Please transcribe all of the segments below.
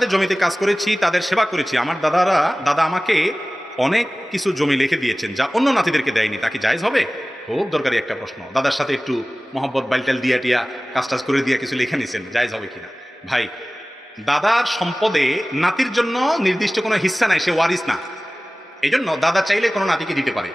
সাথে জমিতে কাজ করেছি, তাদের সেবা করেছি। আমার দাদারা, দাদা আমাকে অনেক কিছু জমি লিখে দিয়েছেন, যা অন্য নাতিদেরকে দেয়নি। তাকে জায়জ হবে? খুব দরকারি একটা প্রশ্ন। দাদার সাথে একটু মোহাম্মত বাইলটাল দিয়া টিয়া, কাজ টাজ করে দিয়া কিছু লিখে নিছেন, জায়জ হবে কিনা? ভাই, দাদার সম্পদে নাতির জন্য নির্দিষ্ট কোনো হিস্সা নাই, সে ওয়ারিস না। এই জন্য দাদা চাইলে কোনো নাতিকে দিতে পারে।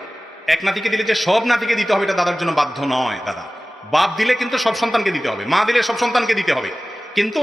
এক নাতিকে দিলে যে সব নাতিকে দিতে হবে, এটা দাদার জন্য বাধ্য নয় দাদা। বাপ দিলে কিন্তু সব সন্তানকে দিতে হবে, মা দিলে সব সন্তানকে দিতে হবে। কিন্তু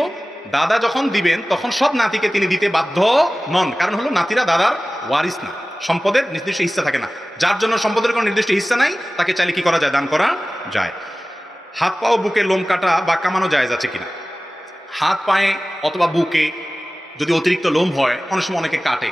দাদা যখন দিবেন, তখন সব নাতিকে তিনি দিতে বাধ্য নন। কারণ হলো নাতিরা দাদার ওয়ারিস না। সম্পদের নির্দিষ্ট হিস্সা থাকে না। যার জন্য সম্পদের কোনো নির্দিষ্ট হিস্সা নাই, তাকে চাইলে কি করা যায়? দান করা যায়। হাত পা ও বুকে লোম কাটা বা কামানো যায় আছে কিনা? হাত পায়ে অথবা বুকে যদি অতিরিক্ত লোম হয়, অনেক সময় অনেকে কাটে।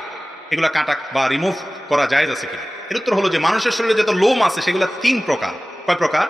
এগুলো কাটা বা রিমুভ করা যায় আছে কিনা? এর উত্তর হলো যে, মানুষের শরীরে যত লোম আছে, সেগুলো তিন প্রকার। কয় প্রকার?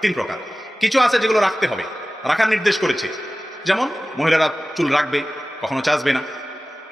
তিন প্রকার। কিছু আছে যেগুলো রাখতে হবে। রাখার নির্দেশ করেছে। যেমন মহিলারা চুল রাখবে, কখনো চাচবে না।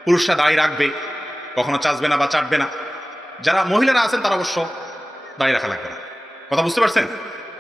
পুরুষরা দাড়ি রাখবে, কখনো চাচবে না বা চাটবে না। যারা মহিলারা আছেন তারা অবশ্য দাড়ি রাখা লাগবে না। কথা বুঝতে পারছেন?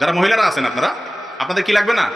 যারা মহিলারা আছেন আপনারা, আপনাদের কি লাগবে না?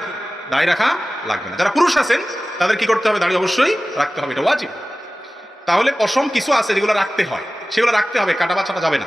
দাড়ি রাখা লাগবে না। যারা পুরুষ আছেন, তাদের কি করতে হবে? দাড়ি অবশ্যই রাখতে হবে, এটা ওয়াজিব। তাহলে পশম কিছু আছে যেগুলো রাখতে হয়। সেগুলো রাখতে হবে, কাটা বা ছাটা যাবে না।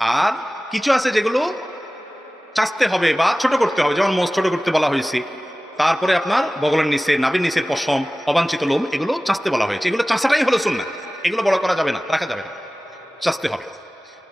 আর কিছু আছে যেগুলো চাচতে হবে বা ছোট করতে হবে, যেমন মোষ ছোট করতে বলা হয়েছে। তারপরে আপনার বগলের নিচে নাবির নিচের পশম, অবাঞ্ছিত লোম, এগুলো চাচতে বলা হয়েছে। এগুলো চাষাটাই হলো শুন না এগুলো বড় করা যাবে না, রাখা যাবে না। চাচতে হবে।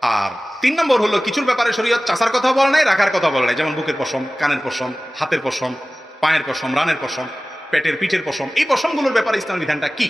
আর তিন নম্বর হলো, কিছুর ব্যাপারে শরীয়ত চাষার কথা বলা নাই, রাখার কথা বলা নাই। যেমন বুকের পশম, কানের পশম, হাতের পশম, পায়ের পশম, রানের পশম, পেটের পিঠের পশম। এই পশমগুলোর ব্যাপারে ইসলামের বিধানটা কি?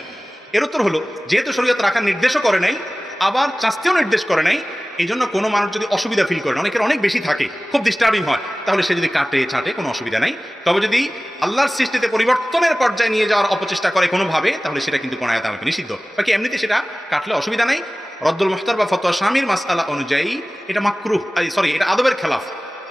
এর উত্তর হলো, যেহেতু শরীয়ত রাখার নির্দেশও করে নাই, আবার চাস্তেও নির্দেশ করে নাই এই জন্য কোনো মানুষ যদি অসুবিধা ফিল করে অনেকের অনেক বেশি থাকে, খুব ডিস্টার্বিং হয়, তাহলে সে যদি কাটে ছাটে কোনো অসুবিধা নাই। তবে যদি আল্লাহর সৃষ্টিতে পরিবর্তনের পর্যায়ে নিয়ে যাওয়ার অপচেষ্টা করে কোনোভাবে, তাহলে সেটা কিন্তু কোনো আয়াত নিষিদ্ধ। বাকি এমনিতে সেটা কাটলে অসুবিধা নাই। রদ্দুল মুখতার বা ফতোয়া স্বামীর মাসালা অনুযায়ী এটা মাকরুহ সরি এটা আদবের খেলাফ,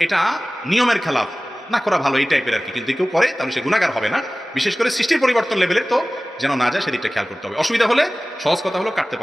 এটা নিয়মের খেলাফ। না করা ভালো এই টাইপের আর কি। কিন্তু কেউ করে, তাহলে সে গুণাগার হবে না। বিশেষ করে সৃষ্টির পরিবর্তন লেভেলের তো যেন না যায়, সেদিকটা খেয়াল করতে হবে। অসুবিধা হলে সহজ কথা হলো কাটতে